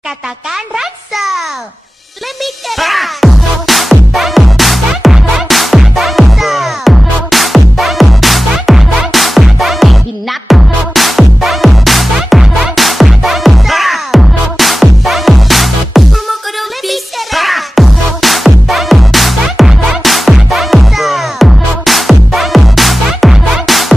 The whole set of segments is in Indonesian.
Katakan Ransel. Lebih keras. Ah!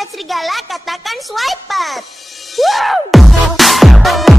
lihat serigala, katakan swipe up. Woo!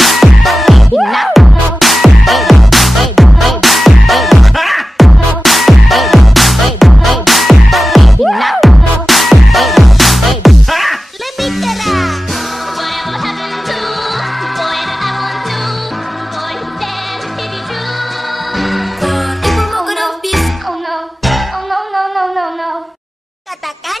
Katakan